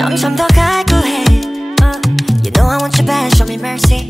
점점 더 갈구해 You know I want you bad, show me mercy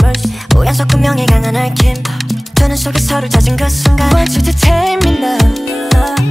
우연 섞은 명예 강한 얽힘 두 눈 속에 서로 잦은 그 순간 Want you to take me now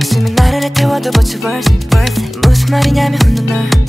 수면 나를 애태워도 but you worth it, worth it 무슨 말이냐면 묻는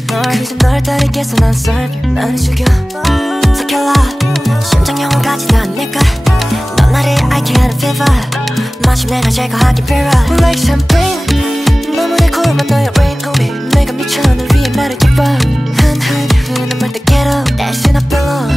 널 그저 널 따르겠어 난 serve you 나는 죽여 Tequila 심장 영혼까지 다 내가 넌 나를 I can't fever 마침내 날 제거하기 빌어 Like champagne 너무 달콤한 너의 rain homie 내가 미쳐 널 위해 나를 기뻐 흔흔흔 눈물 때 get up 대신 I belong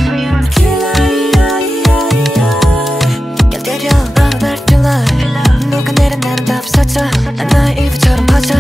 곁들여 너는 날 feel like 녹아내린 나는 다 없어져 난 너의 일부처럼 퍼져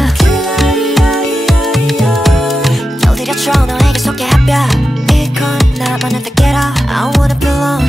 곁들여줘 너에게 속개합야 이건 나만의 get out I wanna belong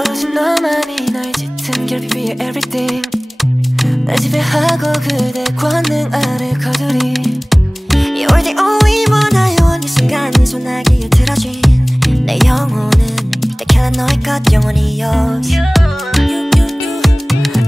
오직 너만이 나의 짙은 결핍 위에 everything. 날 지배하고 그대 권능 아래 거두리 You're the only one 때켜난 너의 것 영원히 yours.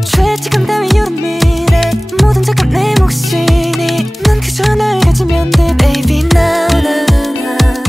죄책감 따위 you're 미래. 모든 잠깐 내 몫이니. 넌 그저 날 가지면 돼 baby. now now now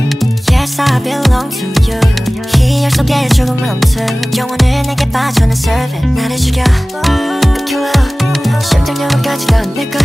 Yes I belong to you. 희열 속에 조금 멈춰 영혼을 내게 빠져는 serve it 나를 죽여. The killer 심장 영혼까지 다 내걸.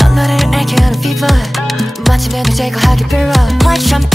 넌 나를 알게 하는 fever. 마침내 널 제거하기 빌어 Like champagne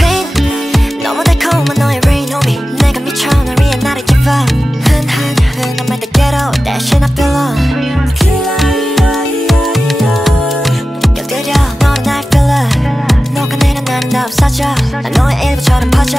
나는 다 없어져 난 너의 일부처럼 퍼져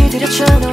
너에게 속해